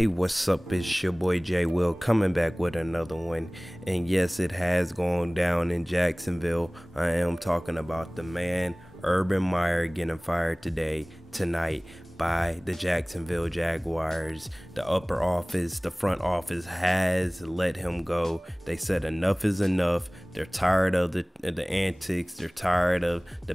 Hey, what's up? It's your boy Jay Will coming back with another one. And yes, it has gone down in Jacksonville. I am talking about the man Urban Meyer getting fired today, tonight by the Jacksonville Jaguars. The upper office, the front office has let him go. They said enough is enough. They're tired of the the antics. They're tired of the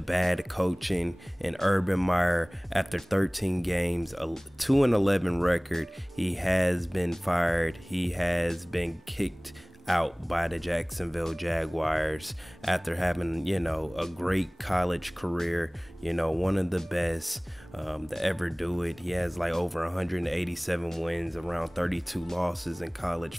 bad coaching. And Urban Meyer, after 13 games, a 2 and 11 record, he has been fired. He has been kicked out by the Jacksonville Jaguars after having, you know, a great college career, you know, one of the best um, to ever do it. He has like over 187 wins, around 32 losses in college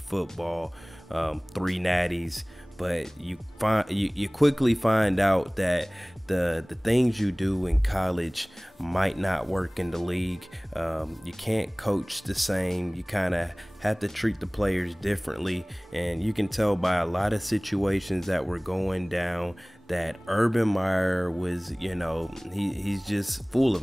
football, um, three natties. But you find you, you quickly find out that the the things you do in college might not work in the league. Um, you can't coach the same. You kind of have to treat the players differently, and you can tell by a lot of situations that were going down that Urban Meyer was, you know, he, he's just full of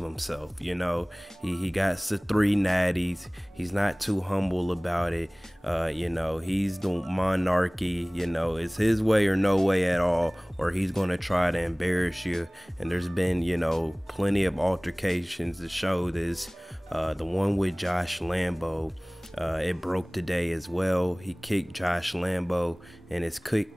himself. You know, he, he got the three natties. He's not too humble about it. Uh, you know, he's the monarchy. You know, it's his way or no way at all, or he's going to try to embarrass you. And there's been, you know, plenty of altercations to show this. Uh, the one with Josh Lambo. Uh, it broke today as well. He kicked Josh Lambo and his kick,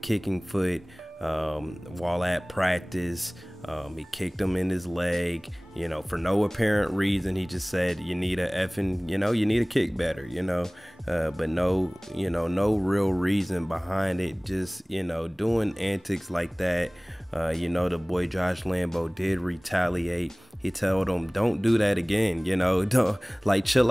kicking foot um, while at practice. Um, he kicked him in his leg, you know, for no apparent reason. He just said, "You need a effing, you know, you need a kick better, you know," uh, but no, you know, no real reason behind it. Just you know, doing antics like that. Uh, you know, the boy Josh Lambo did retaliate. He told him, "Don't do that again." You know, don't like chill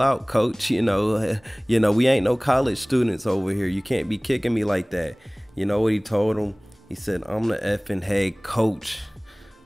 out, coach. You know, you know, we ain't no college students over here. You can't be kicking me like that. You know what he told him? He said, I'm the effing head coach.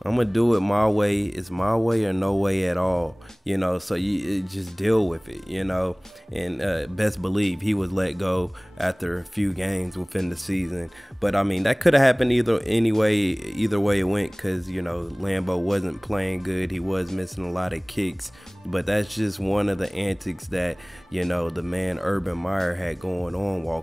I'm gonna do it my way. It's my way or no way at all, you know. So you just deal with it, you know. And uh, best believe he was let go after a few games within the season. But I mean, that could have happened either anyway. Either way it went, because you know Lambo wasn't playing good. He was missing a lot of kicks. But that's just one of the antics that you know the man Urban Meyer had going on while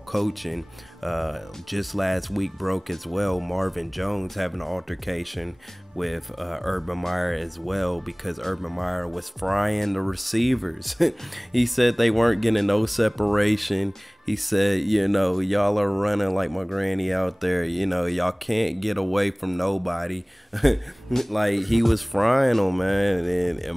coaching. Uh, just last week broke as well. Marvin Jones having an altercation with uh, Urban Meyer as well because Urban Meyer was frying the receivers. he said they weren't getting no separation. He said, you know, y'all are running like my granny out there. You know, y'all can't get away from nobody. like he was frying them, man. And, and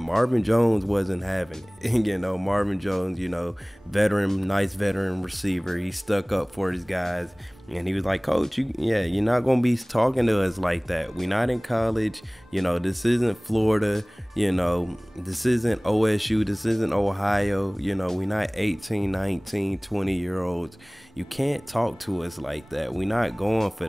Marvin Jones wasn't having it. you know, Marvin Jones, you know, veteran, nice veteran receiver. He stuck up for his guys. And he was like, Coach, you yeah, you're not gonna be talking to us like that. We're not in college. You know, this isn't Florida. You know, this isn't OSU. This isn't Ohio. You know, we're not 18, 19, 20 year olds. You can't talk to us like that. We're not going for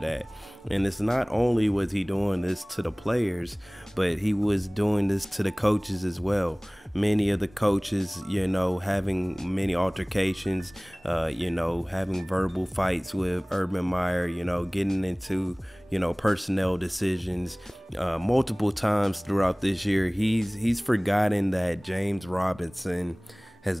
that. And it's not only was he doing this to the players, but he was doing this to the coaches as well many of the coaches, you know, having many altercations, uh, you know, having verbal fights with Urban Meyer, you know, getting into, you know, personnel decisions uh, multiple times throughout this year. He's he's forgotten that James Robinson has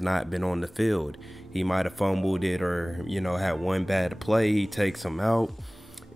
not been on the field. He might have fumbled it or, you know, had one bad play. He takes him out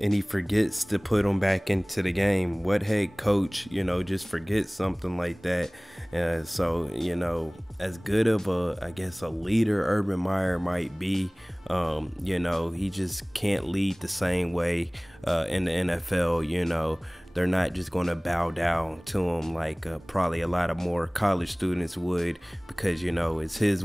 and he forgets to put him back into the game. What head coach, you know, just forgets something like that? Uh, so, you know, as good of a, I guess, a leader Urban Meyer might be, um, you know, he just can't lead the same way uh, in the NFL. You know, they're not just going to bow down to him like uh, probably a lot of more college students would because, you know, it's his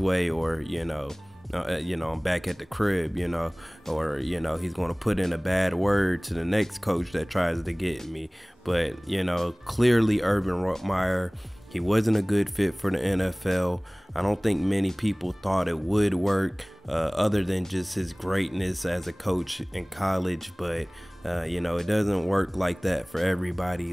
way or, you know, uh, you know, I'm back at the crib, you know, or, you know, he's going to put in a bad word to the next coach that tries to get me. But, you know, clearly Urban Meyer, he wasn't a good fit for the NFL. I don't think many people thought it would work uh, other than just his greatness as a coach in college. But, uh, you know, it doesn't work like that for everybody.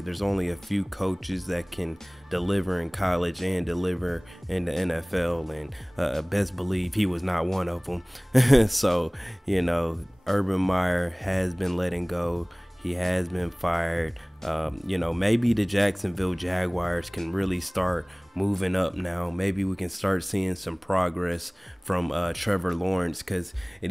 There's only a few coaches that can deliver in college and deliver in the NFL, and uh, best believe he was not one of them. so, you know, Urban Meyer has been letting go. He has been fired. um, you know, maybe the Jacksonville Jaguars can really start moving up now. Maybe we can start seeing some progress from uh, Trevor Lawrence because it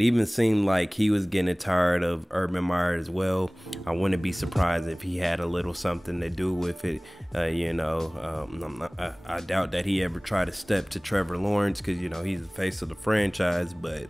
even seemed like he was getting tired of Urban Meyer as well. I wouldn't be surprised if he had a little something to do with it. Uh, you know, um, not, I, I doubt that he ever tried to step to Trevor Lawrence because, you know, he's the face of the franchise, but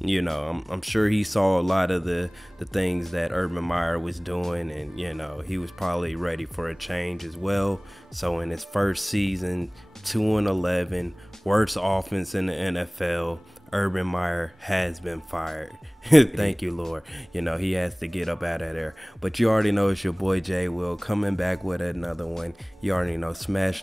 you know, I'm, I'm, sure he saw a lot of the, the things that Urban Meyer was doing, and you know, he was probably ready for a change as well. So in his first season, two and eleven, worst offense in the NFL. Urban Meyer has been fired. Thank you, Lord. You know, he has to get up out of there. But you already know it's your boy Jay Will coming back with another one. You already know, smash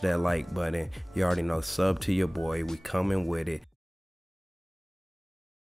that like button. You already know, sub to your boy. We coming with it.